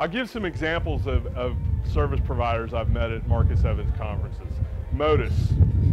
I'll give some examples of, of service providers I've met at Marcus Evans conferences. Motus,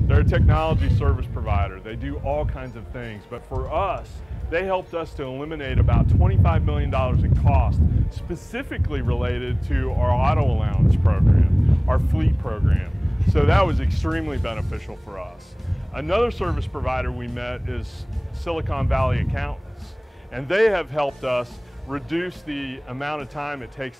they're a technology service provider. They do all kinds of things, but for us, they helped us to eliminate about $25 million in cost, specifically related to our auto allowance program, our fleet program. So that was extremely beneficial for us. Another service provider we met is Silicon Valley Accountants, and they have helped us reduce the amount of time it takes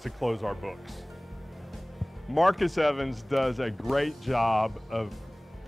to close our books. Marcus Evans does a great job of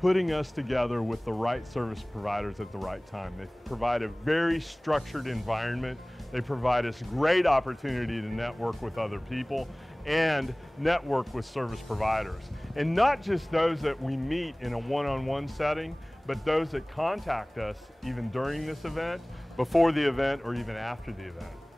putting us together with the right service providers at the right time. They provide a very structured environment. They provide us great opportunity to network with other people and network with service providers. And not just those that we meet in a one-on-one -on -one setting, but those that contact us even during this event, before the event, or even after the event.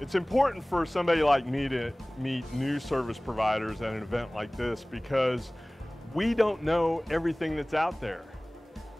It's important for somebody like me to meet new service providers at an event like this because we don't know everything that's out there.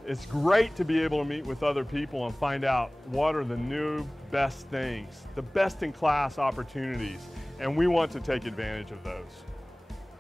It's great to be able to meet with other people and find out what are the new best things, the best in class opportunities, and we want to take advantage of those.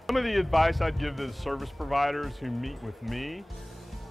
Some of the advice I'd give to the service providers who meet with me,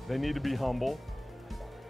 they need to be humble.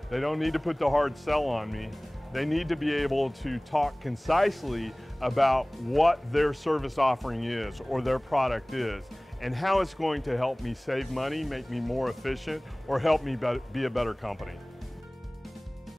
They don't need to put the hard sell on me. They need to be able to talk concisely about what their service offering is or their product is and how it's going to help me save money, make me more efficient, or help me be a better company.